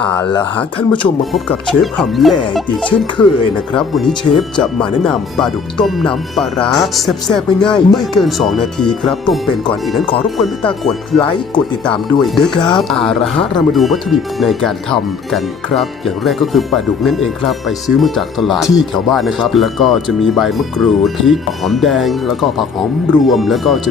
อาละฮะท่านผู้ชมมาพบกับเชฟหำแหล่อีกเช่นเคยนะครับ วันนี้เชฟจะมาแนะนำปลาดุกต้มน้ำปลาร้าแซ่บๆง่ายๆไม่เกิน 2 นาทีครับ ต้มเป็นก่อนอีกนั้นขอรบกวนเมตตากดไลค์กดติดตามด้วยเด้อครับ อาละฮะเรามาดูวัตถุดิบในการทำกันครับ อย่างแรกก็คือปลาดุกนั่นเองครับ ไปซื้อมาจากตลาดที่แถวบ้านนะครับ แล้วก็จะมีใบมะกรูดพริกหอมแดง แล้วก็ผักหอมรวม แล้วก็จะ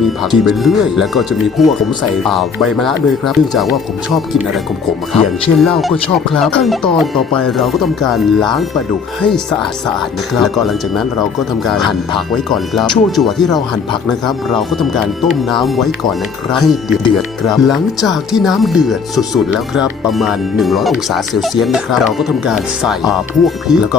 มีผักชีใบเลื่อย แล้วก็จะมีพวกผมใส่ใบมะระด้วยครับเนื่องจากว่าผมชอบกินอะไรขมๆครับอย่างเช่นเหล้าก็ชอบครับ ขั้นตอนต่อไปเราก็ทำการล้างปลาดุกให้สะอาดสะอาดนะครับ แล้วก็หลังจากนั้นเราก็ทำการหั่นผักไว้ก่อนครับ ช่วงจังหวะที่เราหั่นผักนะครับ เราก็ทำการต้มน้ำไว้ก่อนนะครับให้เดือดเดือดๆครับ หลังจากที่น้ำเดือดสุดๆ แล้วครับ ประมาณ 100 องศาเซลเซียสนะครับ เราก็ทำการใส่อ่าพวกพริกแล้วก็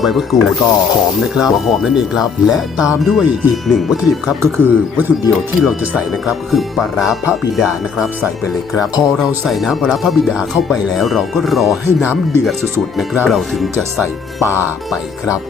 ใบมะกรูดแล้วก็หอมนะครับหัวหอมนั่นเองครับ และตามด้วยอีกหนึ่งวัตถุดิบครับก็คือวัตถุดิบเดียวที่เราจะใส่นะครับก็คือปลาร้าพระบิดานะครับ ใส่ไปเลยครับ พอเราใส่น้ำปลาร้าพระบิดาเข้าไปแล้ว เราก็รอให้น้ำเดือดสุดๆนะครับ เราถึงจะใส่ปลาไปครับ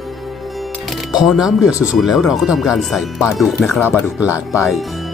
พอน้ำเดือดสุดๆแล้วเราก็ทำการใส่ปลาดุกนะครับปลาดุกตลาดไป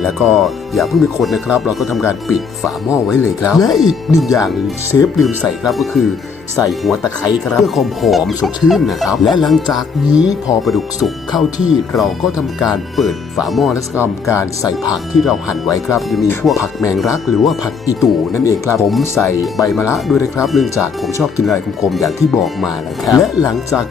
แล้วก็อย่าเพิ่งไปคนนะครับ เราก็ทำการปิดฝาหม้อไว้เลยครับ และอีกหนึ่งอย่างเซฟลืมใส่ครับก็คือ ใส่หัวตะไคร้ครับเพื่อความหอมสดชื่นนะครับ และหลังจากนี้พอปลาดุกสุกเข้าที่เราก็ทำการเปิดฝาหม้อและทำการใส่ผักที่เราหั่นไว้ครับจะมีพวกผักแมงรัก หรือว่าผักอีตู่นั่นเองครับผมใส่ใบมะระด้วยนะครับเนื่องจากผมชอบกินอะไรคมๆอย่างที่บอกมานะครับและหลังจาก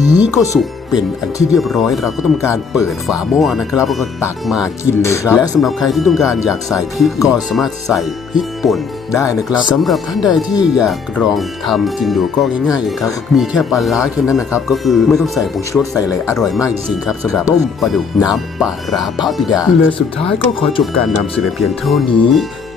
นี้ก็สุก เป็นอันที่เรียบร้อยเราก็ต้องการเปิดฝาหม้อนะครับแล้วก็ตักมากินเลยครับ และสำหรับใครที่ต้องการอยากใส่พริกก็สามารถใส่พริกป่นได้นะครับสำหรับท่านใดที่อยากลองทำกินดูก็ง่ายๆเองครับ มีแค่ปลาร้าแค่นั้นนะครับ ก็คือไม่ต้องใส่ผงชูรสใส่อะไรอร่อยมากจริงๆครับสำหรับต้มปลาดุกน้ำปลาร้าพระบิดาและสุดท้ายก็ขอจบการนำเสนอเพียงเท่านี้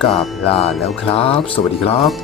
กราบลาแล้วครับ สวัสดีครับ